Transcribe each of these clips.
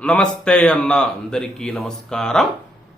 నమస్తే అన్న అందరికీ నమస్కారం.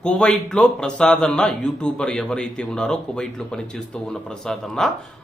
కువైట్లో ప్రసాద్ అన్న యూట్యూబర్ ఎవరైతే ఉన్నారో కువైట్లో పనిచేస్తూ ఉన్న ప్రసాద్ అన్న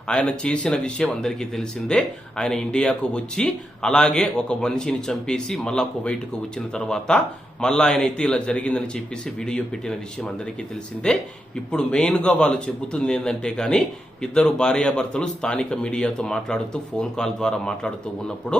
ఆయన చేసిన విషయం అందరికీ తెలిసిందే. ఆయన ఇండియాకు వచ్చి అలాగే ఒక మనిషిని చంపేసి మళ్ళా కువైట్కు వచ్చిన తర్వాత మళ్ళా ఆయన అయితే ఇలా జరిగిందని చెప్పేసి వీడియో పెట్టిన విషయం అందరికీ తెలిసిందే. ఇప్పుడు మెయిన్గా వాళ్ళు చెబుతుంది ఏంటంటే కానీ ఇద్దరు భార్యాభర్తలు స్థానిక మీడియాతో మాట్లాడుతూ ఫోన్ కాల్ ద్వారా మాట్లాడుతూ ఉన్నప్పుడు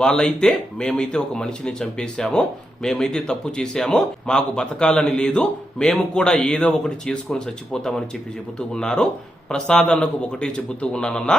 వాళ్ళైతే మేమైతే ఒక మనిషిని చంపేశాము మేమైతే తప్పు చేశాము మాకు బతకాలని లేదు మేము కూడా ఏదో ఒకటి చేసుకొని చచ్చిపోతామని చెప్పి చెబుతూ ఉన్నారు. ప్రసాద్ అన్నకు ఒకటే చెబుతూ ఉన్నానన్నా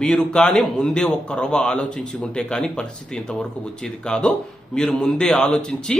మీరు కానీ ముందే ఒక్క రవ్వ ఆలోచించి ఉంటే కానీ పరిస్థితి ఇంతవరకు వచ్చేది కాదు. మీరు ముందే ఆలోచించి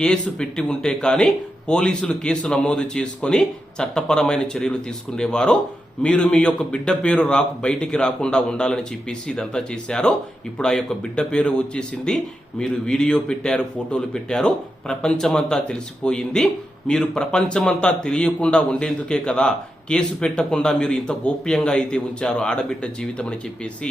కేసు పెట్టి ఉంటే కానీ పోలీసులు కేసు నమోదు చేసుకొని చట్టపరమైన చర్యలు తీసుకునేవారు. మీరు మీ యొక్క బిడ్డ పేరు రాకు బయటికి రాకుండా ఉండాలని చెప్పేసి ఇదంతా చేశారు. ఇప్పుడు ఆ యొక్క బిడ్డ పేరు వచ్చేసింది. మీరు వీడియో పెట్టారు ఫోటోలు పెట్టారు. ప్రపంచమంతా తెలిసిపోయింది. మీరు ప్రపంచమంతా తెలియకుండా ఉండేందుకే కదా కేసు పెట్టకుండా మీరు ఇంత గోప్యంగా అయితే ఉంచారు ఆడబిడ్డ జీవితం అని చెప్పేసి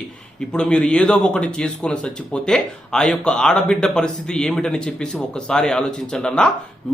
ఇప్పుడు మీరు ఏదో ఒకటి చేసుకుని చచ్చిపోతే ఆ యొక్క ఆడబిడ్డ పరిస్థితి ఏమిటని చెప్పేసి ఒక్కసారి ఆలోచించండి అన్న.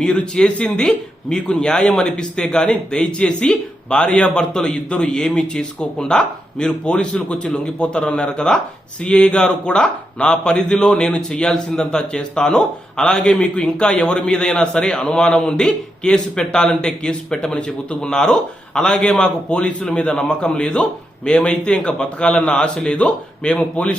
మీరు చేసింది మీకు న్యాయం అనిపిస్తే గాని దయచేసి భార్యాభర్తలు ఇద్దరు ఏమీ చేసుకోకుండా మీరు పోలీసులకు వచ్చి లొంగిపోతారన్నారు కదా. సిఐ గారు కూడా నా పరిధిలో నేను చేయాల్సిందంతా చేస్తాను. అలాగే మీకు ఇంకా ఎవరి మీదైనా సరే అనుమానం ఉండి కేసు పెట్టాలంటే కేసు పెట్టమని చెబుతూ ఉన్నారు. అలాగే అలాగే మాకు పోలీసుల మీద నమ్మకం లేదు. మేమైతే ఇంకా బతకాలన్న ఆశ లేదు. మేము పోలీస్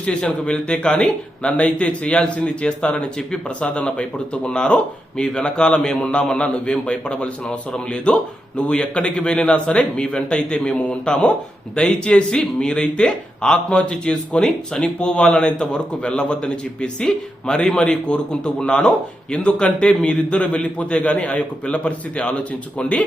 స్టేషన్కు వెళ్తే కానీ నన్నైతే చేయాల్సింది చేస్తారని చెప్పి ప్రసాద్ అన్న భయపడుతూ ఉన్నారు. మీ వెనకాల మేమున్నామన్నా నువ్వేం భయపడవలసిన అవసరం లేదు. నువ్వు ఎక్కడికి వెళ్ళినా సరే మీ వెంట అయితే మేము ఉంటాము. దయచేసి మీరైతే ఆత్మహత్య చేసుకొని చనిపోవాలనేంత వరకు వెళ్ళవద్దని చెప్పేసి మరీ మరీ కోరుకుంటూ ఉన్నాను. ఎందుకంటే మీరిద్దరు వెళ్ళిపోతే గానీ ఆ యొక్క పిల్ల పరిస్థితి ఆలోచించుకోండి.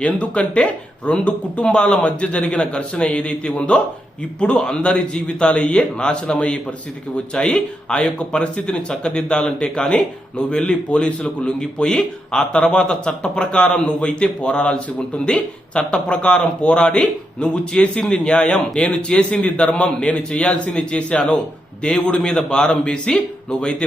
ఎందుకంటే రెండు కుటుంబాల మధ్య జరిగిన ఘర్షణ ఏదైతే ఉందో ఇప్పుడు అందరి జీవితాలయ్యే నాశనమయ్యే పరిస్థితికి వచ్చాయి. ఆ యొక్క పరిస్థితిని చక్కదిద్దాలంటే కానీ నువ్వు వెళ్ళి పోలీసులకు లొంగిపోయి ఆ తర్వాత చట్ట ప్రకారం నువ్వైతే పోరాడాల్సి ఉంటుంది. చట్ట ప్రకారం పోరాడి నువ్వు చేసింది న్యాయం నేను చేసింది ధర్మం నేను చేయాల్సింది చేశాను. దేవుడి మీద భారం వేసి నువ్వైతే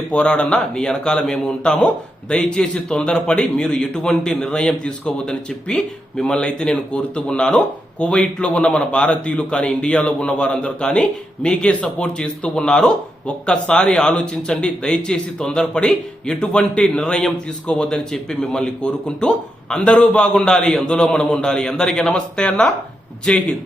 పోరాడన్నా నీ వెనకాల మేము ఉంటాము. దయచేసి తొందరపడి మీరు ఎటువంటి నిర్ణయం తీసుకోవద్దని చెప్పి మిమ్మల్ని అయితే నేను కోరుతూ ఉన్నాను. కువైట్లో ఉన్న మన భారతీయులు కానీ ఇండియాలో ఉన్న వారందరూ కానీ మీకే సపోర్ట్ చేస్తూ ఉన్నారు. ఒక్కసారి ఆలోచించండి. దయచేసి తొందరపడి ఎటువంటి నిర్ణయం తీసుకోవద్దని చెప్పి మిమ్మల్ని కోరుకుంటూ అందరూ బాగుండాలి. అందులో మనం ఉండాలి. అందరికీ నమస్తే అన్న. జై హింద్.